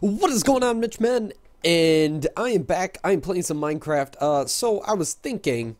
What is going on, Mitch Man? And I am back. I am playing some Minecraft. Uh, so I was thinking,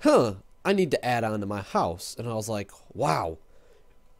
huh, I need to add on to my house. And I was like, wow,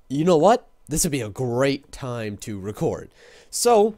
you know what? This would be a great time to record. So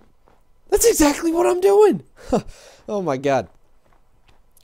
that's exactly what I'm doing. oh my god.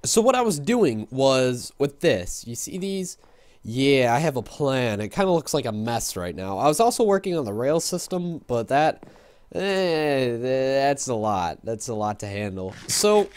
So what I was doing was with this. You see these? Yeah, I have a plan. It kind of looks like a mess right now. I was also working on the rail system, but that Eh, that's a lot. That's a lot to handle. So,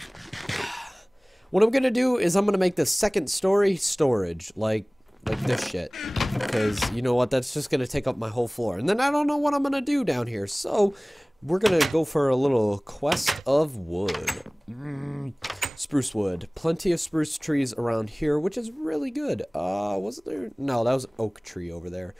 what I'm gonna do is I'm gonna make the second story storage, like, like this shit. Because, you know what, that's just gonna take up my whole floor. And then I don't know what I'm gonna do down here. So, we're gonna go for a little quest of wood. Mm, spruce wood. Plenty of spruce trees around here, which is really good. Uh, wasn't there? No, that was oak tree over there.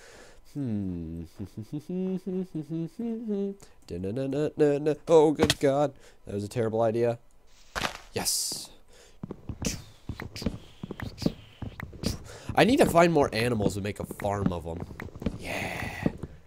Hmm. oh, good God. That was a terrible idea. Yes. I need to find more animals and make a farm of them. Yeah.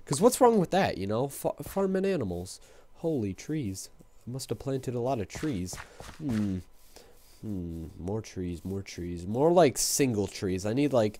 Because what's wrong with that, you know? F farming animals. Holy trees. I must have planted a lot of trees. Hmm. Hmm. More trees, more trees. More like single trees. I need like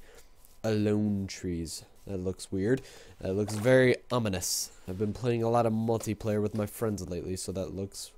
alone trees. That looks weird. That looks very ominous. I've been playing a lot of multiplayer with my friends lately, so that looks...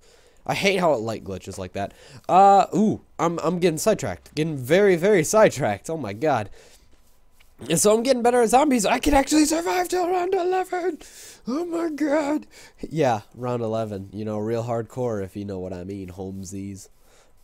I hate how it light glitches like that. Uh, ooh, I'm, I'm getting sidetracked. Getting very, very sidetracked. Oh my god. And so I'm getting better at zombies. I can actually survive till round 11. Oh my god. Yeah, round 11. You know, real hardcore if you know what I mean, Holmesies.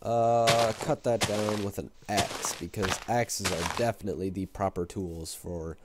Uh, cut that down with an axe because axes are definitely the proper tools for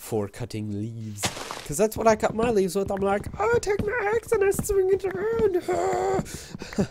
for cutting leaves. Because that's what I cut my leaves with. I'm like, oh, take my axe and I swing it around.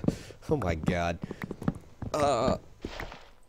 oh my god. Uh,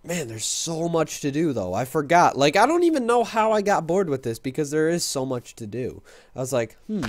man, there's so much to do though. I forgot. Like, I don't even know how I got bored with this because there is so much to do. I was like, hmm,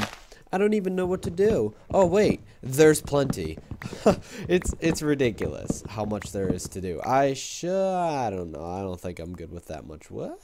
I don't even know what to do. Oh wait, there's plenty. it's it's ridiculous how much there is to do. I should I don't know. I don't think I'm good with that much. What?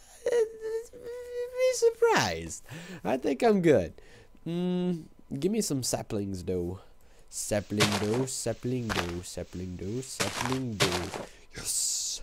Surprised. I think I'm good. Mm, give me some saplings though. Sapling though, sapling though, sapling though, sapling dough. Yes.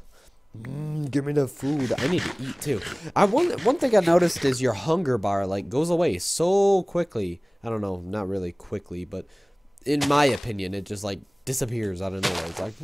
Mm, give me the food. I need to eat too. I one one thing I noticed is your hunger bar like goes away so quickly. I don't know, not really quickly, but in my opinion, it just like disappears out of nowhere. It's like,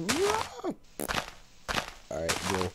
all right, we'll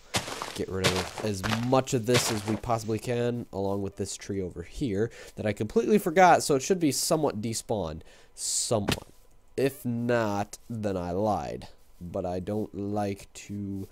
get rid of as much of this as we possibly can, along with this tree over here that I completely forgot. So it should be somewhat despawned, somewhat. If not, then I lied but I don't like to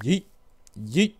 yeet yeet.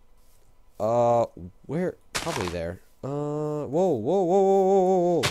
Uh, where? Probably there. Uh, whoa, whoa, whoa, whoa, whoa, whoa.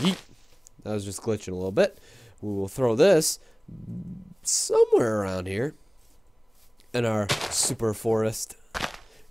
Yeet. That was just glitching a little bit. We will throw this somewhere around here in our super forest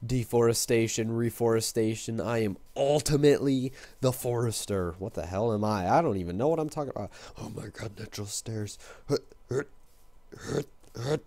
deforestation, reforestation. I am ultimately the forester. What the hell am I? I don't even know what I'm talking about. Oh my god, natural stairs. Hurt, hurt, hurt, hurt,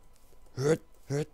hurt, hurt,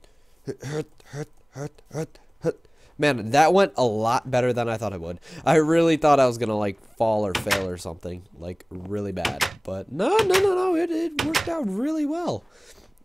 hurt, hurt, hurt, hurt. Man, that went a lot better than I thought it would. I really thought I was gonna like fall or fail or something, like really bad. But no, no, no, no, it, it worked out really well.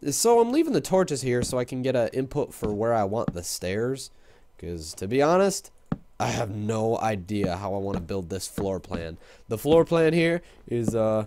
So I'm leaving the torches here so I can get an input for where I want the stairs. Because, to be honest, I have no idea how I want to build this floor plan. The floor plan here is uh,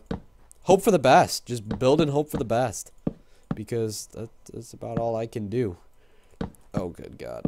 hope for the best. Just build and hope for the best. Because that's about all I can do. Oh, good God.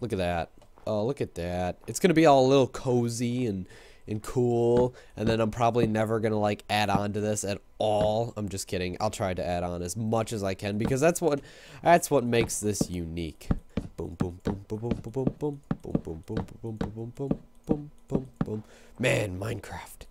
Look at that. Oh, look at that. It's going to be all a little cozy and and cool and then I'm probably never gonna like add on to this at all I'm just kidding I'll try to add on as much as I can because that's what that's what makes this unique boom, boom, boom, boom, boom, boom, boom, boom, boom, boom, boom, boom, boom, boom, boom, boom, boom, boom. Man, Minecraft,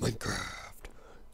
Minecraft,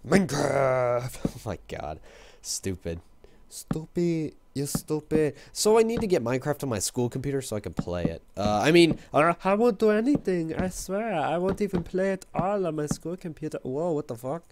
Minecraft. Oh my god, stupid, stupid. You stupid. So I need to get Minecraft on my school computer so I can play it. Uh, I mean, I won't do anything. I swear. I won't even play it all on my school computer. Whoa, what the fuck?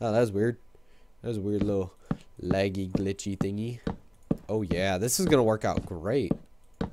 Oh, that was weird. That was a weird little laggy, glitchy thingy. Oh yeah, this is gonna work out great.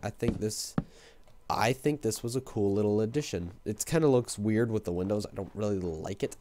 I think this I think this was a cool little addition. It kind of looks weird with the windows. I don't really like it.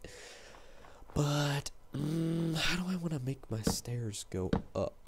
But mm, how do I want to make my stairs go up?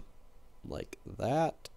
Like that?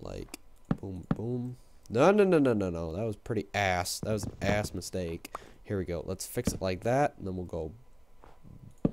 Like boom, boom. No, no, no, no, no, no. That was pretty ass. That was an ass mistake. Here we go. Let's fix it like that. And then we'll go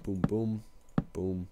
boom, boom, boom.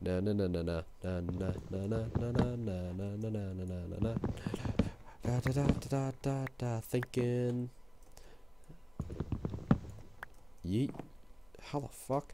Na na na na na na na na na na na na na na na na na da da da da da da thinking Yeet. How the fuck?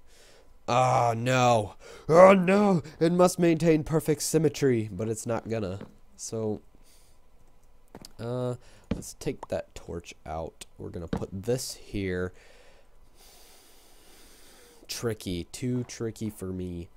Oh no. Oh no. It must maintain perfect symmetry, but it's not gonna. So uh let's take that torch out. We're gonna put this here. Tricky, too tricky for me.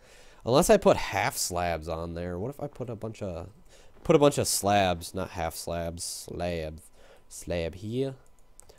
Unless I put half slabs on there. What if I put a bunch of put a bunch of slabs, not half slabs, slab, Slab here.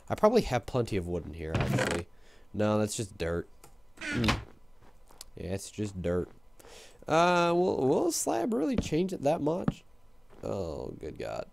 I probably have plenty of wood in here actually. No, that's just dirt. Mm. Yeah, it's just dirt. Uh, will, will a slab really change it that much? Oh, good God.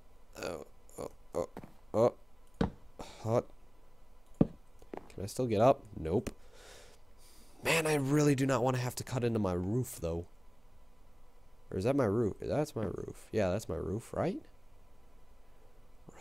Oh, oh, oh, oh. Hot. Can I still get up? Nope. Man, I really do not want to have to cut into my roof, though. Or is that my roof? That's my roof. Yeah, that's my roof, right?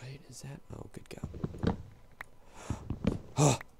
Right, is that? Oh, good God.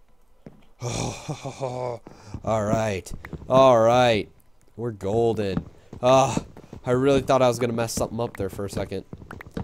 Oh. All right. All right. We're golden. Ah, oh, I really thought I was going to mess something up there for a second.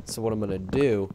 So what I'm going to do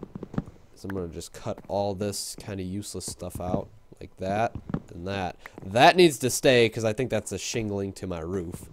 is I'm going to just cut all this kind of useless stuff out like that and that. That needs to stay because I think that's a shingling to my roof.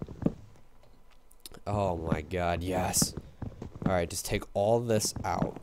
Oh my god, yes. Alright, just take all this out.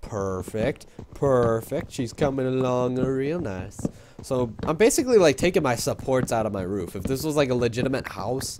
Perfect. Perfect. She's coming along real nice. So I'm basically like taking my supports out of my roof. If this was like a legitimate house,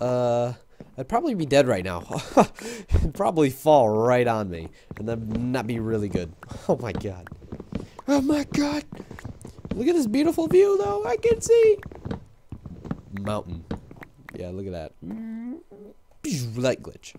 uh, I'd probably be dead right now. It'd probably fall right on me. And then not be really good. Oh my god. Oh my god. Look at this beautiful view though. I can see. Mountain. Yeah, look at that. Light glitch.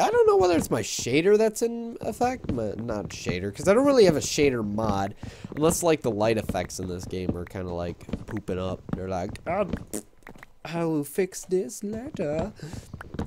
I don't know whether it's my shader that's in effect. My, not shader, because I don't really have a shader mod. Unless, like, the light effects in this game are kind of, like, pooping up. They're like, I will fix this later.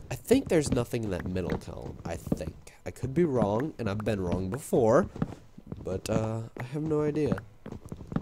I think there's nothing in that middle column. I think. I could be wrong, and I've been wrong before. But, uh, I have no idea.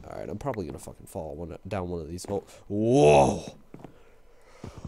Alright, I'm probably gonna fucking fall one, down one of these. holes. Whoa!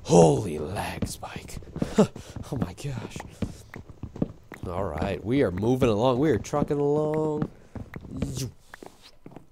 Holy lag spike. oh my gosh. Alright, we are moving along. We are trucking along.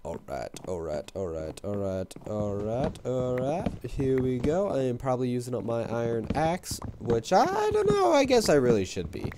Alright, alright, alright, alright, alright, alright. Here we go. I am probably using up my iron axe, which I don't know. I guess I really should be.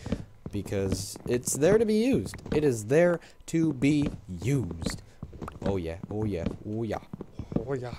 Because it's there to be used. It is there to be used. Oh yeah, oh yeah, oh yeah, oh yeah,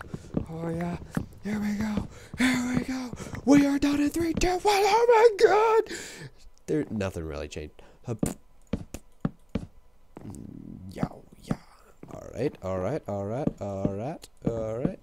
oh yeah. Here we go, here we go. We are done in three, two, one. Oh my god! There, nothing really changed. Yeah, mm, yeah. All right, all right, all right, all right, all right,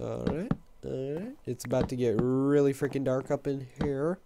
all right, all right. It's about to get really freaking dark up in here.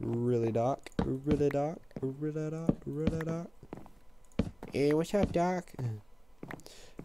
Really dark, really dark, really dark, really dark. Hey, what's up, Doc? Mm.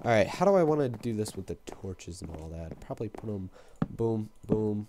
Alright, how do I want to do this with the torches and all that? Probably put them boom, boom,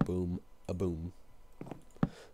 a boom, a boom.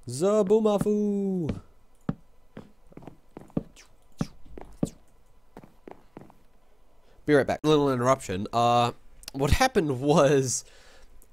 Zaboomafu! Be right back. Little interruption. Uh, what happened was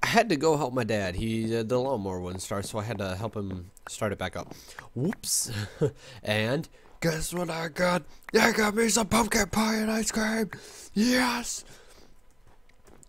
I had to go help my dad. He uh, the lawnmower wouldn't start, so I had to help him start it back up. Whoops! and Guess what I got? I got me some pumpkin pie and ice cream. Yes.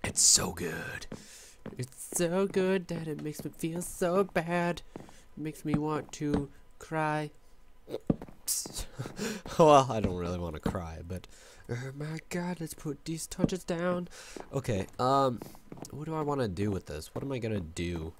It's so good. It's so good that it makes me feel so bad. It makes me want to cry. well, I don't really want to cry, but oh my god, let's put these touches down. Okay, um, what do I want to do with this? What am I gonna do?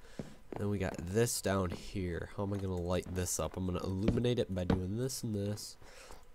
Then we got this down here. How am I going to light this up? I'm going to illuminate it by doing this and this.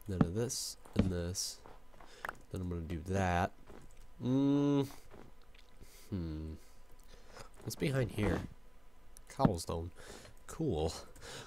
Then this and this. Then I'm going to do that. Mm. Hmm. What's behind here? Cobblestone. Cool.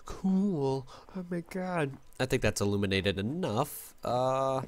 Cool. Oh my god. I think that's illuminated enough. Uh.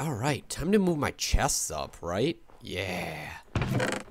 Alright, time to move my chests up, right? Yeah.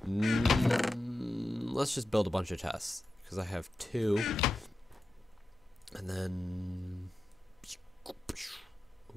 Mm, let's just build a bunch of chests. Because I have two. And then.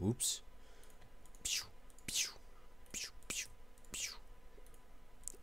Oops.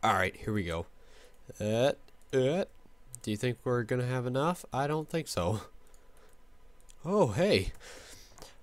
Alright, here we go. Uh, uh, do you think we're gonna have enough? I don't think so. Oh, hey.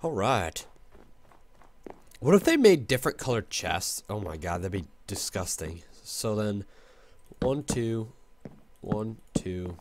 Alright. What if they made different colored chests? Oh my god, that'd be disgusting. So then, one, two, one, two,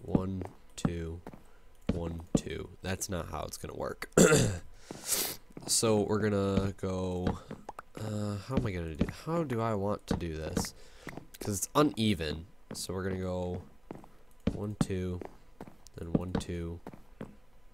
one, two, one, two. That's not how it's gonna work. so we're gonna go. Uh, how am I gonna do? How do I want to do this? Because it's uneven. So we're gonna go one, two, then one, two,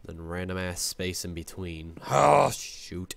then random ass space in between. Oh shoot!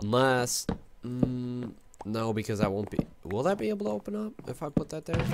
Unless, mm, no, because that won't be. Will that be able to open up if I put that there?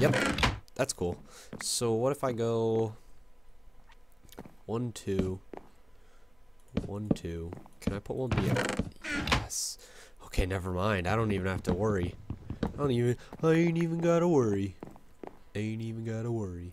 Yep, that's cool. So what if I go one, two, one, two? Can I put one B? Yes. Okay, never mind. I don't even have to worry. I don't even. I ain't even gotta worry. Ain't even gotta worry.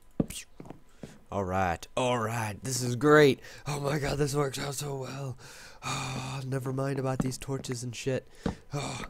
All right, all right. This is great. Oh my god, this works out so well. Oh, never mind about these torches and shit. Oh,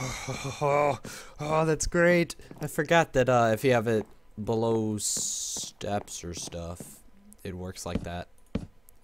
oh, oh, oh, that's great. I forgot that uh, if you have it below steps or stuff, it works like that.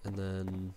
And then,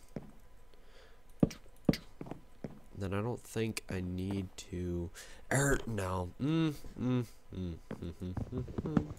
then I don't think I need to. Er, no. Mm, mm, mm, mm, mm, mm, mm.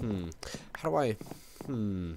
Hmm. How do I? Hmm.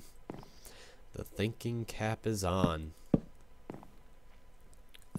The thinking cap is on.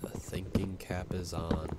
The thinking cap is on.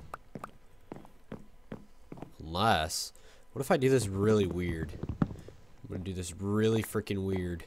Unless, what if I do this really weird? Do this really freaking weird.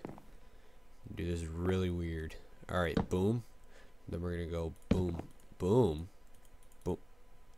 Do this really weird. Alright, boom. Then we're gonna go boom, boom, boom.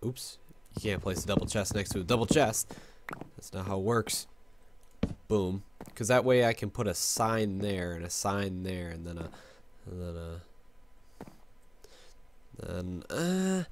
Oops. You can't place a double chest next to a double chest. That's not how it works. Boom. Because that way I can put a sign there and a sign there and then a, and then a, then, uh,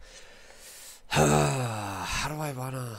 how do I wanna,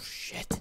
shit.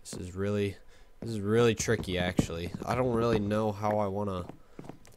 This is really, this is really tricky actually. I don't really know how I wanna,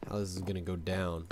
how this is gonna go down.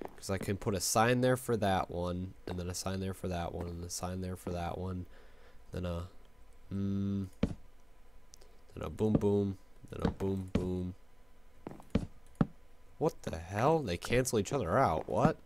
Because I can put a sign there for that one, and then a sign there for that one, and a sign there for that one, then a, hmm, then a boom boom, then a boom boom. What the hell? They cancel each other out. What?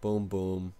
Boom boom.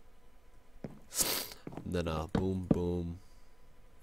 And then a boom boom.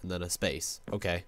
And then a space. Okay.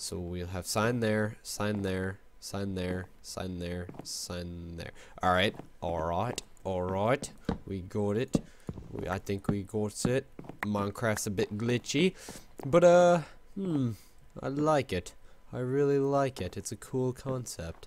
So we'll have sign there, sign there, sign there, sign there, sign there. Alright, alright, alright. We got it. We, I think we got it. Minecraft's a bit glitchy. But, uh, hmm, I like it. I really like it. It's a cool concept.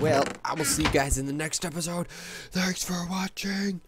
Well, I will see you guys in the next episode. Thanks for watching.